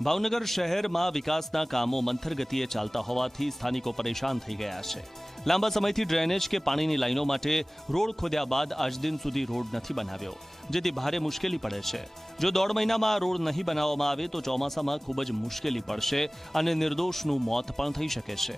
ભાવનગર શહેરમાં વિકાસના કામો મંથર ગતિએ ચાલતા હોવાથી સ્થાનિકો પરેશાન થઈ ગયા છે. લાંબા સમયથી ડ્રેનેજ કે પાણીની લાઈનો માટે રોડ ખોદ્યા બાદ આજ દિન સુધી રોડ નથી બનાવ્યો, જેથી ભારે મુશ્કેલી પડે છે. જો દોઢ મહિનામાં આ રોડ નહીં બનાવવામાં આવે તો ચોમાસામાં ખૂબ જ મુશ્કેલી પડશે અને નિર્દોષનું મોત પણ થઈ શકે છે.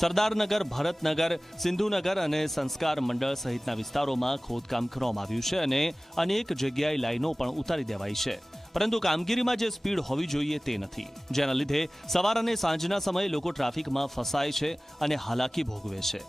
સરદારનગર, ભરતનગર, સિંધુનગર અને સંસ્કાર મંડળ સહિતના વિસ્તારોમાં ખોદકામ કરવામાં આવ્યું છે અને અનેક જગ્યાએ લાઈનો પણ ઉતારી દેવાઈ છે. પરંતુ કામગીરીમાં જે સ્પીડ હોવી જોઈએ તે નથી. જેના લીધે સવાર અને સાંજના સમયે લોકો ટ્રાફિકમાં ફસાય છે અને હાલાકી ભોગવે છે.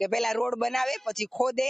કે પેલા રોડ બનાવે પછી ખોદે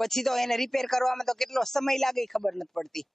પછી તો એને રિપેર કરવામાં તો કેટલો સમય લાગે ખબર નથી પડતી.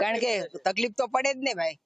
કારણ કે તકલીફ તો પડે જ ને ભાઈ.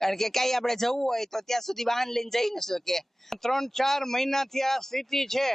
કારણ કે ક્યાંય આપણે જવું હોય તો ત્યાં સુધી વાહન લઈને જઈ ન શકીએ. ત્રણ ચાર મહિનાથી આ સ્થિતિ છે.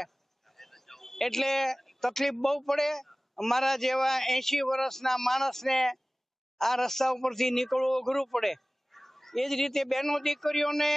એટલે તકલીફ બહુ પડે. અમારા જેવા એસી વર્ષના માણસને આ રસ્તા ઉપરથી નીકળવું અઘરું પડે. એ જ રીતે બેનો દીકરીઓને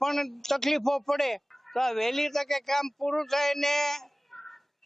પણ તકલીફો પડે. તો આ વહેલી તકે કામ પૂરું થાય ને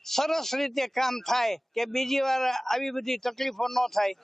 સરસ રીતે કામ થાય કે બીજી વાર આવી બધી તકલીફો ન થાય.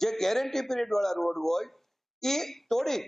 જે ગેરંટી પીરિયડ વાળા રોડ હોય, એ તોડી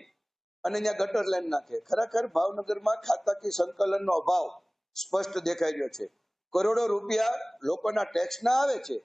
અને ત્યાં ગટર લાઈન નાખે. ખરેખર ભાવનગરમાં ખાતાકી સંકલનનો અભાવ સ્પષ્ટ દેખાઈ રહ્યો છે. કરોડો રૂપિયા લોકોના ટેક્સના આવે છે,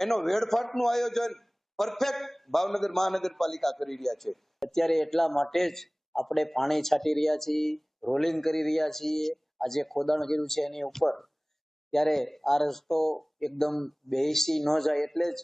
એનો વેડફાટનું આયોજન પરફેક્ટ ભાવનગર મહાનગરપાલિકા કરી રહ્યા છે. અત્યારે એટલા માટે જ આપણે પાણી છાંટી રહ્યા છીએ રોલિંગ કરી રહ્યા છીએ, આ જે ખોદાણ કર્યું છે એની ઉપર. ત્યારે આ રસ્તો એકદમ બેસી ન જાય એટલે જ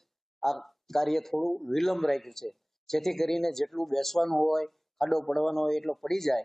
આ કાર્ય થોડું વિલંબ રાખ્યું છે. જેથી કરીને જેટલું બેસવાનું હોય, ખાડો પડવાનો હોય, એટલો પડી જાય.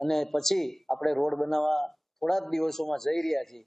અને પછી આપણે રોડ બનાવવા થોડા જ દિવસોમાં જઈ રહ્યા છીએ.